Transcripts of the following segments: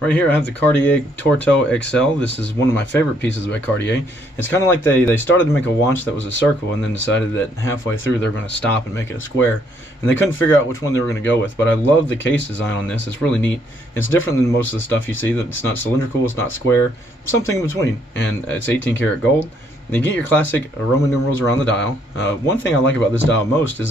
Right here I have the Cartier Tortue XL. This is one of my favorite pieces by Cartier. It's kind of like they, they started to make a watch that was a circle and then decided that halfway through they're going to stop and make it a square. And they couldn't figure out which one they were going to go with. But I love the case design on this. It's really neat. It's different than most of the stuff you see. That It's not cylindrical, it's not square, something in between. And it's 18 karat gold. You get your classic Roman numerals around the dial. Uh, one thing I like about this dial most is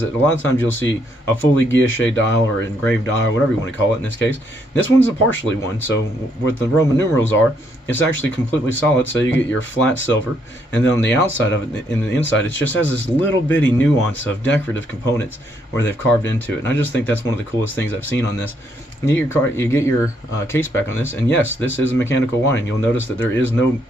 that a lot of times you'll see a fully guilloche dial or engraved dial, whatever you want to call it in this case. This one's a partially one, so what the Roman numerals are, it's actually completely solid, so you get your flat silver, and then on the outside of it, in the inside, it just has this little bitty nuance of decorative components where they've carved into it, and I just think that's one of the coolest things I've seen on this. You get your, car, you get your uh, case back on this, and yes, this is a mechanical wind. You'll notice that there is no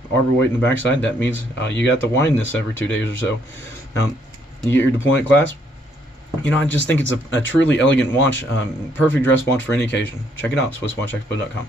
arbor weight in the backside. That means uh, you got to wind this every two days or so. Um, you get your deployment clasp. You know, I just think it's a, a truly elegant watch, um, perfect dress watch for any occasion. Check it out, SwissWatchExpo.com.